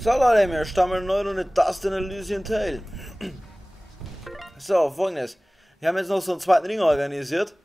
So Leute, wir stammeln neu und eine Taste in Elysian Tail. So, folgendes. Wir haben jetzt noch so einen zweiten Ring organisiert.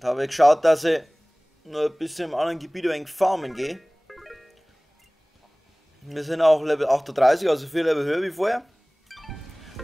Da habe ich geschaut, dass ich nur ein bisschen im anderen Gebiet ein farmen gehe. Wir sind auch Level 38, also vier Level höher wie vorher.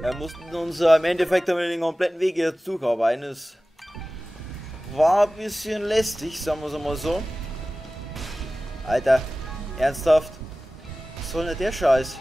Wir mussten uns äh, im Endeffekt damit den kompletten Weg jetzt durcharbeiten. Es war ein bisschen lästig, sagen wir es mal so. Alter, ernsthaft? Soll denn der Scheiß?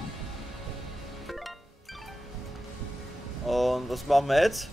Und was machen wir jetzt?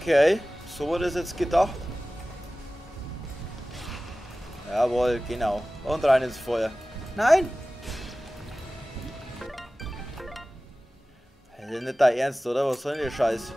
Okay, so wurde es jetzt gedacht. Jawohl, genau. Und rein ins Feuer. Nein! Das ist nicht dein Ernst, oder? Was soll denn der Scheiß?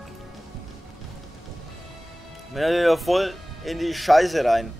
Ich bin ja voll in die Scheiße rein.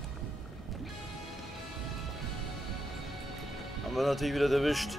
Haben wir natürlich wieder erwischt.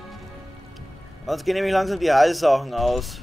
Uns gehen nämlich langsam die Heilsachen aus.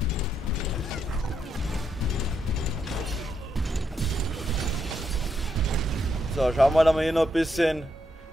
So, schauen wir mal, dass wir hier noch ein bisschen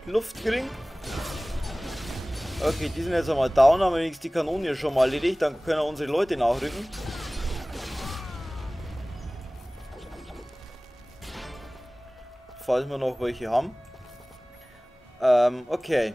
Luft kriegen. Okay, die sind jetzt einmal down, haben wenigstens die Kanonen hier schon mal erledigt, dann können unsere Leute nachrücken. Falls wir noch welche haben. Ähm, okay.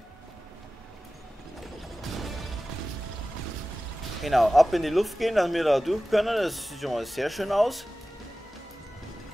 Genau, ab in die Luft gehen, dass wir da durch können. Das sieht schon mal sehr schön aus.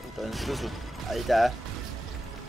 Und da ein Schlüssel. Alter.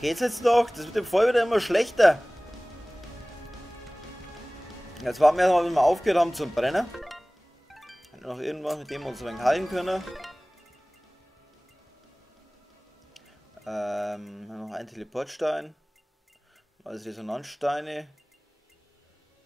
Geht's jetzt noch? Das wird dem Voll wieder immer schlechter. Jetzt warten wir erstmal, wenn wir aufgehört haben zum Brennen. Noch irgendwas, mit dem wir uns ein wenig heilen können? Ähm, noch ein Teleportstein. Also Resonanzsteine.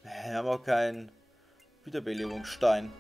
Wir haben auch keinen Wiederbelebungsstein.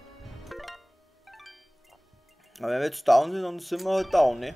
Aber wenn wir jetzt down sind, dann sind wir halt down, ne?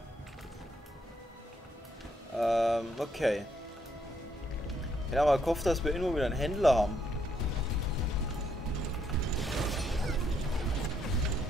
Ähm, okay. Ich habe mal gehofft, dass wir irgendwo wieder einen Händler haben.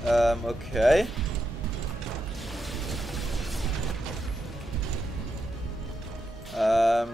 Ähm, okay. Ähm.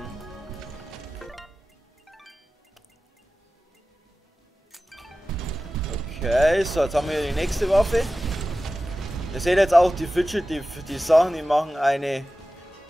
Okay, so, jetzt haben wir die nächste Waffe. Ihr seht jetzt auch die Fidget, die, die Sachen, die machen eine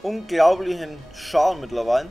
unglaublichen Schaden mittlerweile.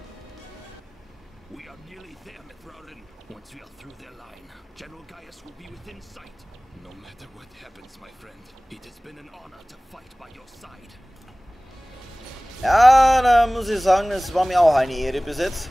No matter what happens, my friend, it has been an honor to fight by your side. Ja, da muss ich sagen, es war mir auch eine Ehre bis jetzt.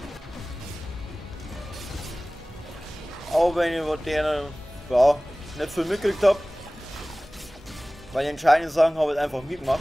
Auch wenn ich von denen ja, nicht viel mitgekriegt habe. Weil die entscheidenden Sachen habe ich einfach mitgemacht.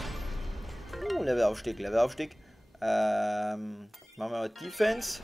Oh, Levelaufstieg, Levelaufstieg. Ähm, machen wir mal Defense.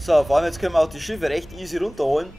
So, vor allem jetzt können wir auch die Schiffe recht easy runterholen.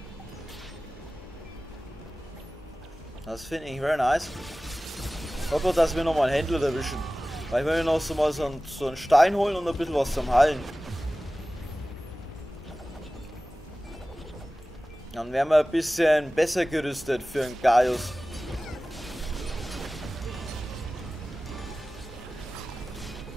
Das finde ich very nice. Ich hoffe, dass wir nochmal einen Händler erwischen. Weil ich will noch so mal so einen, so einen Stein holen und ein bisschen was zum Hallen. Dann wären wir ein bisschen besser gerüstet für einen Gaius.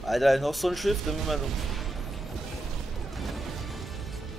Alter, noch so ein Schiff, dann wir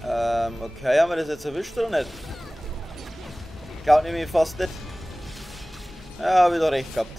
Ähm, okay, haben wir das jetzt erwischt oder nicht? Ich glaube nämlich fast nicht. Ja, wieder recht gehabt.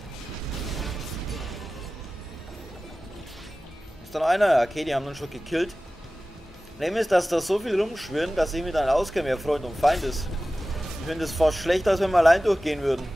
Ist da noch einer? Okay, die haben dann schon gekillt. Problem ist, dass da so viel rumschwirren, dass ich mit einem auskenne, wer Freund und Feind ist. Ich finde es fast schlecht, als wenn wir allein durchgehen würden.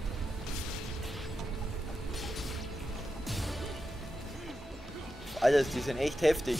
Alter, die sind echt heftig.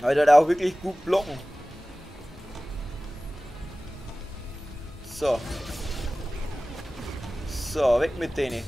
Alter, da auch wirklich gut blocken. So. So, weg mit denen.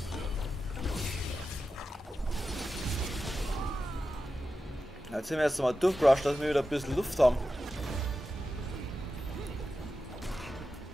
Jetzt sind wir erst mal durchbrusht, dass wir wieder ein bisschen Luft haben.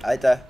Alter.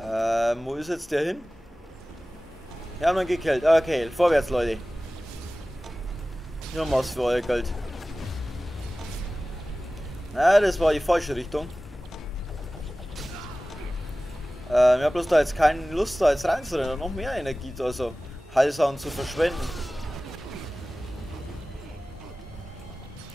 Ähm, wo ist jetzt der hin? Wir haben ihn gekillt. Okay, vorwärts, Leute. Nur was für euer Geld. Na, das war die falsche Richtung. Äh, ich habe bloß da jetzt keine Lust, da jetzt reinzurennen und noch mehr Energie, also Heilsachen zu verschwenden.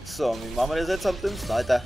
So, wie machen wir das jetzt am dümmsten, Alter?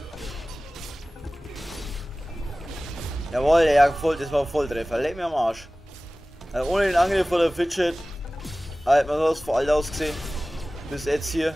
Jawohl, ja, voll, das war Volltreffer. Leg mir am Arsch. Also ohne den Angriff von der Fidget hat man das vor alt ausgesehen. Bis jetzt hier.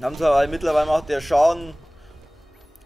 Haben sie halt mittlerweile macht der Schaden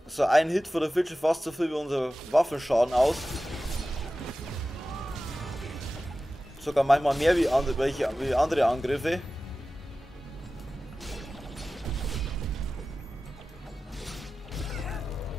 so ein Hit von der Fidget fast so viel wie unser Waffenschaden aus. Sogar manchmal mehr wie andere, welche, wie andere Angriffe.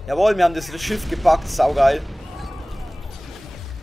Jawohl, wir haben das Schiff gepackt, saugeil.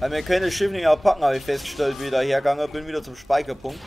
Weil wir können das Schiff nicht mehr packen, habe ich festgestellt, wie ich da hergegangen bin, wieder zum Speicherpunkt.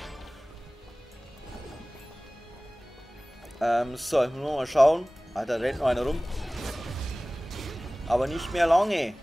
Ähm, so, ich muss mal schauen. Ah, da rennt noch einer rum. Aber nicht mehr lange.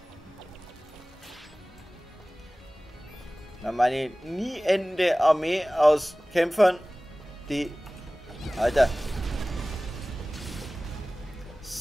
Ja, meine nie endende Armee aus Kämpfern, die... Alter,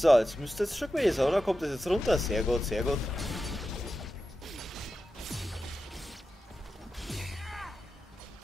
so, jetzt müsste es schon gewesen, oder? Kommt das jetzt runter? Sehr gut, sehr gut.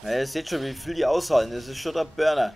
Ja, ihr seht schon, wie viel die aushalten. Das ist schon der Burner.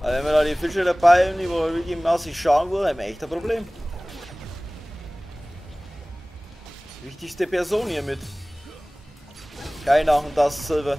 Aber wenn wir da die Fische dabei haben, die wirklich massig schauen wollen, haben wir echt ein Problem. Wichtigste Person hier mit. Kein Nach und das Silber.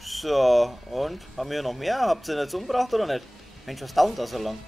So, und? Haben wir noch mehr? Habt ihr jetzt umgebracht oder nicht? Mensch, was dauert da so lang?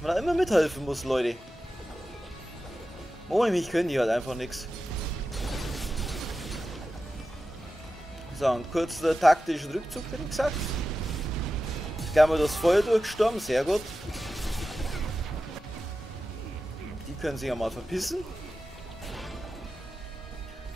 Man da immer mithelfen muss, Leute. Ohne mich können die halt einfach nichts. So, ein kurzer taktischer Rückzug, hätte ich gesagt. Jetzt haben wir das Feuer durchgestorben, sehr gut. Die können sich ja mal verpissen.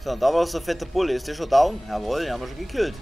So, und da war so ein fetter Bulle. Ist der schon down? Jawohl, den haben wir schon gekillt.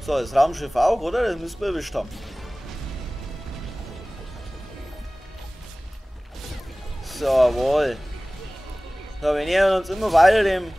So, das Raumschiff auch, oder? Das müssen wir erwischt haben. So, jawohl. So, wir nähern uns immer weiter dem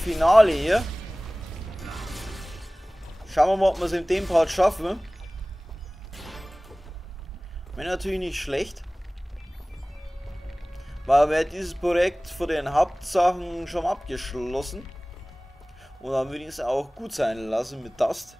Finale hier. Schauen wir mal, ob wir es in dem Part schaffen. Wäre natürlich nicht schlecht. Weil wäre dieses Projekt von den Hauptsachen schon abgeschlossen. Und dann würde ich es auch gut sein lassen mit Dust.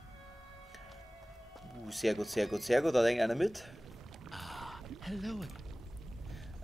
Uh, sehr gut, sehr gut, sehr gut. Da denkt einer mit.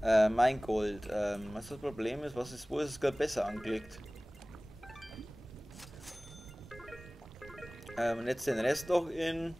Äh, mein Gold. Ähm, was das Problem ist, was ist, wo ist es gerade besser angelegt? Ähm, und jetzt den Rest noch in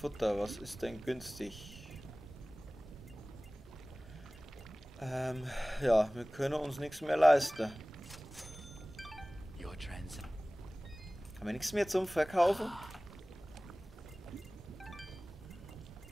Futter. Was ist denn günstig? Ähm, ja, wir können uns nichts mehr leisten. Haben wir nichts mehr zum Verkaufen?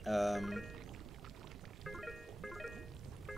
Ähm.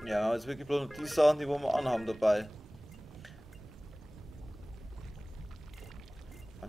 Ja, jetzt wirklich bloß noch die Sachen, die wir anhaben dabei.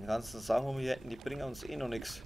Ganzen Sachen, die wir hätten, die bringen uns eh noch nichts.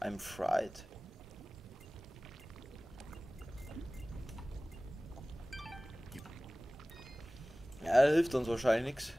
I'm fried. Ja, hilft uns wahrscheinlich nichts.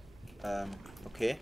Ähm, okay.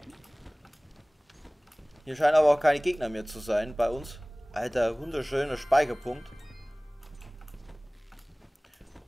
Hier scheinen aber auch keine Gegner mehr zu sein bei uns. Alter, wunderschöner Speicherpunkt.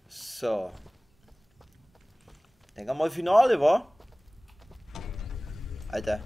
So. Denk mal Finale war. Alter.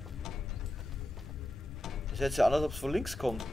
Das ist jetzt ja anders, ob es von links kommt.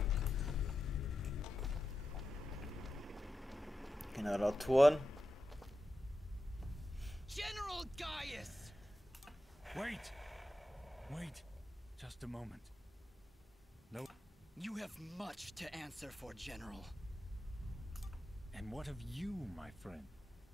Generatoren. Wait! Wait, just a moment. No. You have much to answer for, General. And what of you, my friend?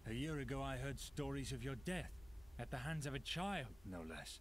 A year ago I heard stories of your death, at the hands of a child, no less.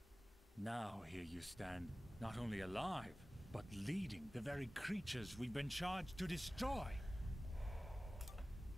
Now here you stand, not only alive, but leading the very creatures we've been charged to destroy.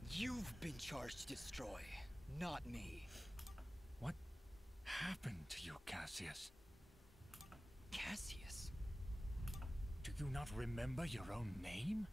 You've been charged to destroy, not me What happened to you, Cassius? Cassius? Do you not remember your own name?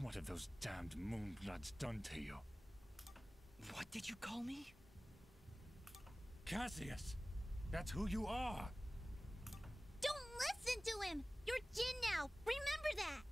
What have those damned moonbloods done to you? What did you call me? Cassius! That's who you are! Listen to him. You're Jin now. Remember that.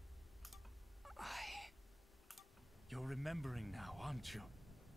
I... You're remembering now, aren't you?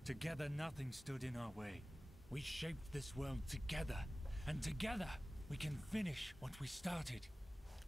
Together nothing stood in our way. We shaped this world together. And together we can finish what we started.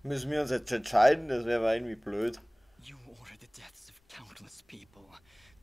Müssen wir uns jetzt entscheiden? Das wäre irgendwie blöd. You ordered the deaths of countless people.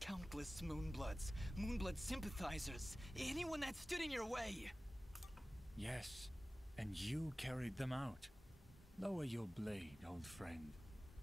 Countless Moonbloods. Moonblood sympathizers. Anyone that stood in your way. Yes. And you carried them out. Lower your blade, old friend.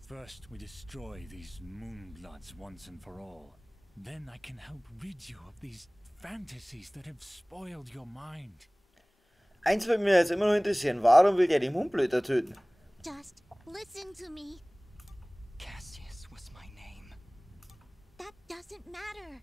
First we destroy these Moonbloods once and for all. Then I can help rid you of these fantasies that have spoiled your mind. Eins würde mich jetzt immer noch interessieren. Warum will der die Moonblöder töten? Just listen to me. Cassius was my name. That doesn't matter.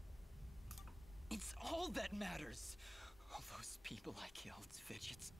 It's all that matters. All those people I killed, Fidgets.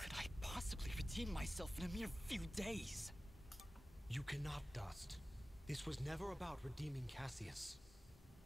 How could I possibly redeem myself in a mere few days? You cannot, Dust. This was never about redeeming Cassius.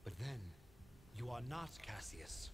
But then, you are not Cassius.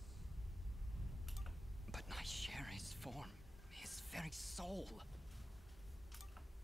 But I share his form, his very soul.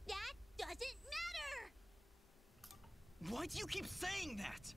That doesn't matter. Why do you keep saying that?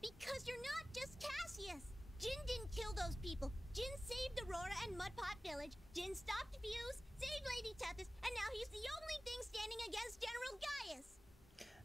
Because you're not just Cassius. Jin didn't kill those people. Jin saved Aurora and Mudpot Village. Jin stopped Fuse, saved Lady Tethys, and now he's the only thing standing against General Gaius.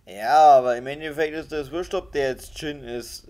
Ja, aber im Endeffekt ist das wurscht, ob der jetzt Jin ist.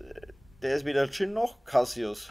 Der ist weder Jin noch Cassius.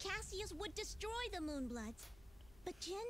Cassius would destroy the Moonbloods. But Jin,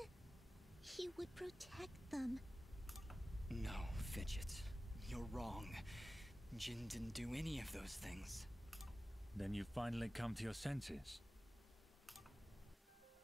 he would protect them. No, Fidget. You're wrong. Jin didn't do any of those things. Then you finally come to your senses.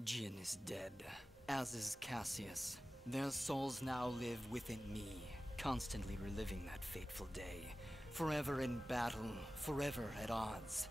Jin is dead, as is Cassius. Their souls now live within me, constantly reliving that fateful day. Forever in battle, forever at odds.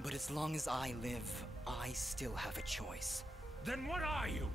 But as long as I live, I still have a choice. Then what are you?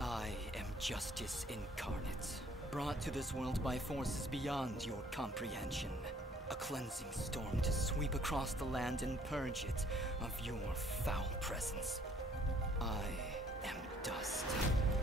I am justice incarnate, brought to this world by forces beyond your comprehension. Cleansing storm to sweep across the land and purge it of your foul presence. I am dust,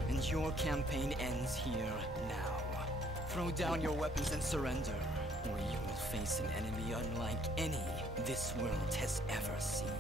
and your campaign ends here now. Throw down your weapons and surrender, or you will face an enemy unlike any this world has ever seen.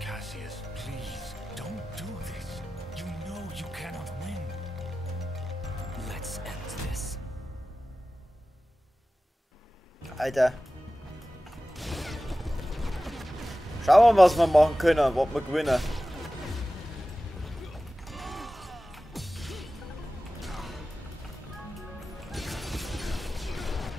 Cassius, please, don't do this. You know you cannot win. Let's end this. Alter. Schauen wir mal, was wir machen können, was wir gewinnen.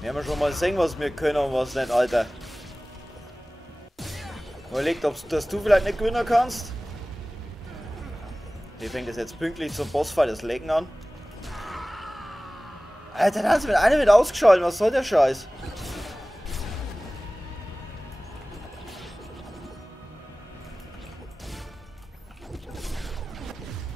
Wir haben schon mal gesehen, was wir können und was nicht, Alter. Überlegt, ob dass du vielleicht nicht gewinnen kannst. Wie fängt das jetzt pünktlich zum Bossfall das Lecken an? Alter, da hat mit einem mit ausgeschaltet. Was soll der Scheiß?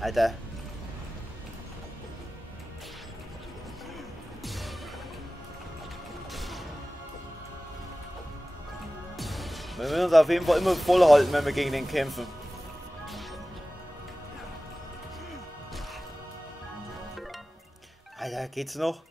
Alter. Wir müssen uns auf jeden Fall immer voll halten, wenn wir gegen den kämpfen. Alter, geht's noch?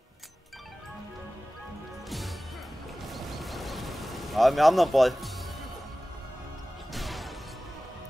Ja, wir haben noch einen Ball.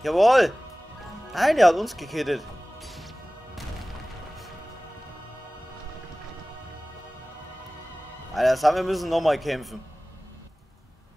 Jawohl! Nein, der hat uns gekittet. Alter, Sam, wir müssen nochmal kämpfen.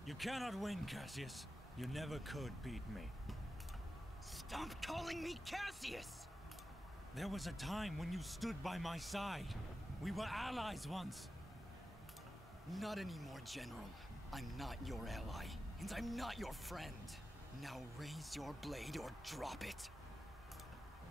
You cannot win, Cassius. You never could beat me. Stop calling me Cassius! There was a time when you stood by my side. We were allies once. Not anymore, General. I'm not your ally, and I'm not your friend. Now raise your blade or drop it.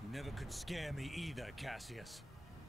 You never could scare me either, Cassius.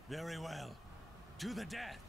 Very well. To the death!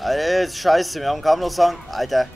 Alter, jetzt scheiße, wir haben kaum noch sagen. Alter.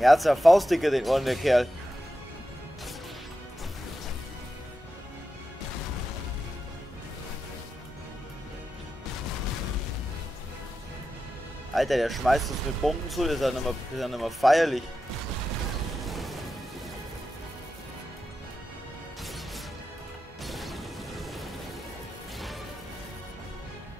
Er hat Faust, Faustdicke, den Ohren, der Kerl. Alter, der schmeißt uns mit Bomben zu, das ist ja nicht nicht mehr feierlich.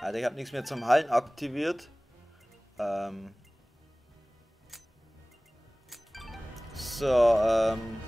Alter, ich habe nichts mehr zum Hallen aktiviert. Ähm, So, ähm.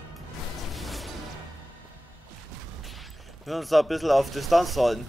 Wir uns da ein bisschen auf Distanz halten.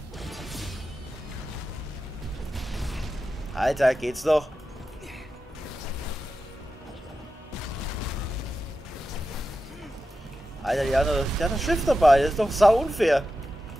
Alter, geht's doch. Alter, die haben, die ein Schiff dabei. Das ist doch sau unfair.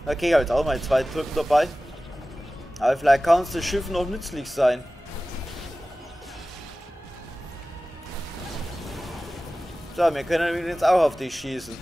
Okay, ich habe jetzt auch mal zwei Truppen dabei. Aber vielleicht kann uns das Schiff noch nützlich sein. So, wir können übrigens auch auf dich schießen.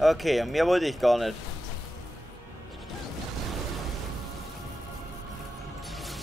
Okay, mehr wollte ich gar nicht.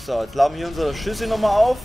So, jetzt laden wir unsere Schüsse nochmal auf.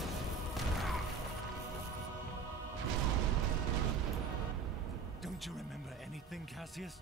Don't you remember anything, Cassius?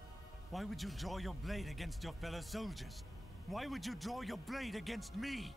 Why would you draw your blade against your fellow soldiers? Why would you draw your blade against me?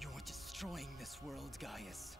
You're destroying this world, Gaius.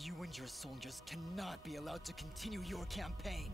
You and your soldiers cannot be allowed to continue your campaign.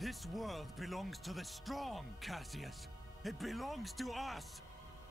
This world belongs to the strong, Cassius. It belongs to us.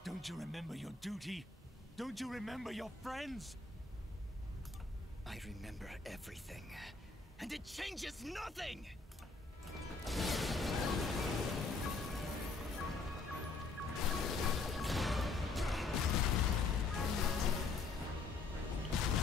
Don't you remember your duty? Don't you remember your friends? I remember everything. And it changes nothing!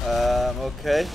Ähm, okay.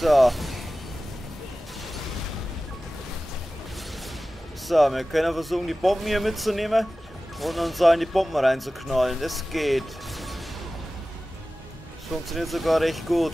So. So, wir können versuchen, die Bomben hier mitzunehmen und uns in die Bomben reinzuknallen. Das geht. Das funktioniert sogar recht gut.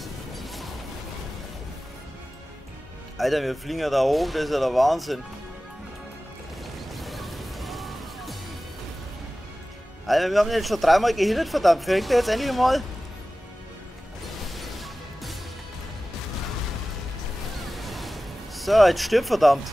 Alter, wir fliegen ja da hoch, das ist ja der Wahnsinn. Alter, wir haben den jetzt schon dreimal gehittet, verdammt. Kriegt er jetzt endlich mal? So, jetzt stirbt verdammt.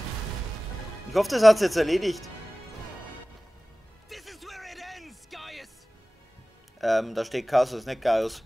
Ich hoffe, das hat es jetzt erledigt. Ähm, da steht Casus, nicht Gaius.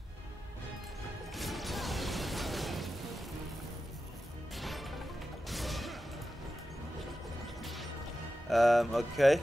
Ähm, okay.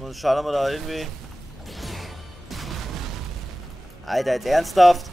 Muss schauen, wir da irgendwie... Alter, jetzt ernsthaft?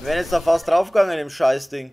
Wir wären jetzt da fast draufgegangen im Scheißding.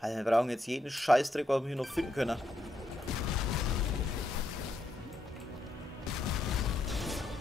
Alter, wir brauchen jetzt jeden Scheißdreck, was wir hier noch finden können.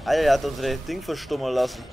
Alter, der hat unsere Ding verstummen lassen.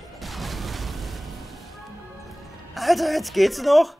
Alter, jetzt geht's noch?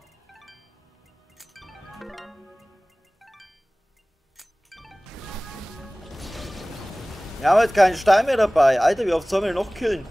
Wir haben halt keinen Stein mehr dabei. Alter, wie oft sollen wir noch killen?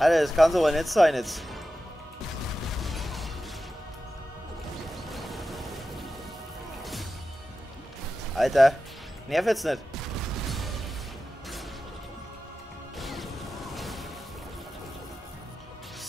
Alter, das kann so aber nicht sein jetzt. Alter, nerv jetzt nicht.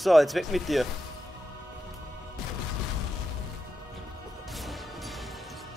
So, jetzt weg mit dir.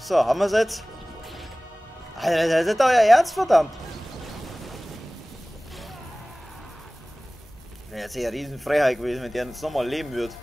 So, haben wir es jetzt? Alter, das ist euer Ernst, verdammt. Wäre jetzt ja eine Riesenfreiheit gewesen, wenn der jetzt nochmal leben würde.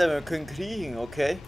Alter, wir können kriechen, okay?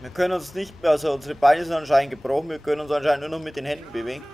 Wir können uns nicht also unsere Beine sind anscheinend gebrochen, wir können uns anscheinend nur noch mit den Händen bewegen.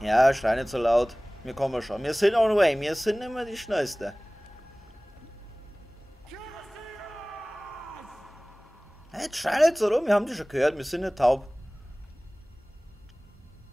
Ja, schrei nicht so laut. Wir kommen schon. Wir sind on way, wir sind immer die Schnellste. Jetzt schrei nicht so rum, wir haben dich schon gehört, wir sind nicht taub.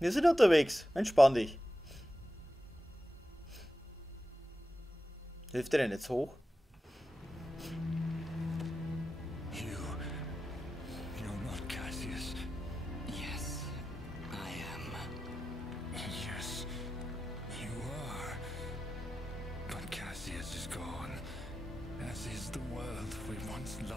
Wir sind unterwegs, entspann dich. Hilft dir denn jetzt hoch?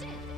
Captain!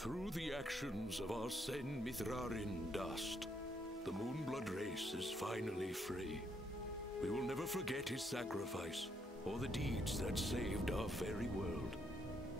Through the actions of our Sen Mithrarin dust, the Moonblood race is finally free. We will never forget his sacrifice or the deeds that saved our fairy world.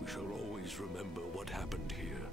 We shall always remember what happened here.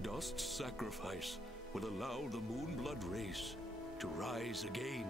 Dust's sacrifice will allow the Moonblood race to rise again,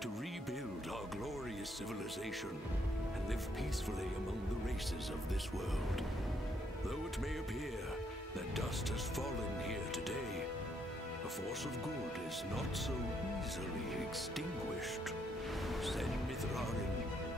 to rebuild our glorious civilization and live peacefully among the races of this world. Though it may appear that dust has fallen here today, a force of good is not so easily extinguished. Sen Mithrarin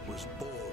was born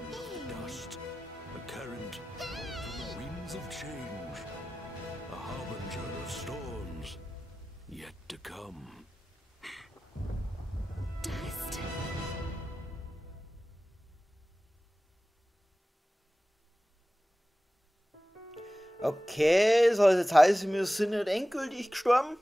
Okay, soll das jetzt heißen, wir sind nicht endgültig gestorben?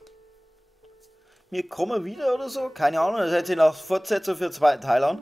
Wir kommen wieder oder so? Keine Ahnung, das hätte sich nach Fortsetzung für den zweiten Teil an.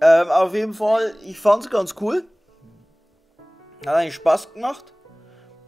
Ähm, auf jeden Fall, ich fand es ganz cool. Hat eigentlich Spaß gemacht.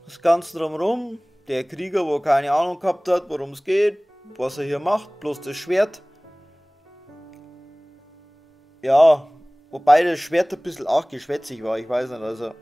Das Ganze drumherum. Der Krieger, wo keine Ahnung gehabt hat, worum es geht, was er hier macht, bloß das Schwert. Ja, wobei das Schwert ein bisschen auch geschwätzig war, ich weiß nicht, also.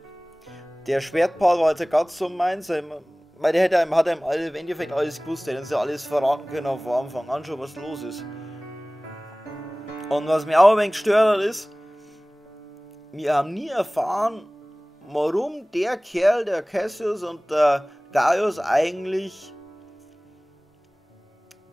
Der Schwertpart war jetzt nicht ganz so meins, weil der hätte einem, hat einem alle, im Endeffekt alles gewusst, der hätten sie alles verraten können auf Anfang an schon, was los ist. Und was mich auch ein wenig gestört hat, ist, wir haben nie erfahren, warum der Kerl, der Cassius und der Gaius eigentlich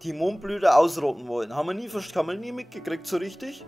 die Mondblüte ausrotten wollen. Haben wir nie, haben wir nie mitgekriegt so richtig.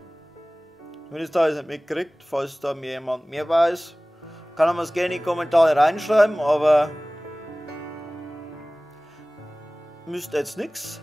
Wenn es da jetzt nicht mitgekriegt, falls da mir jemand mehr weiß, kann mir es gerne in die Kommentare reinschreiben, aber müsste jetzt nichts.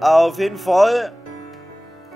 Auf jeden Fall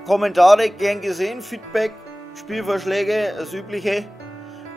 Kommentare gern gesehen, Feedback, Spielvorschläge, das übliche.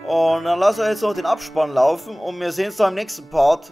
Und dann lassen wir jetzt noch den Abspann laufen und wir sehen uns dann im nächsten Part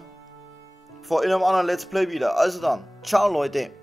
vor in einem anderen Let's Play wieder. Also dann, ciao Leute.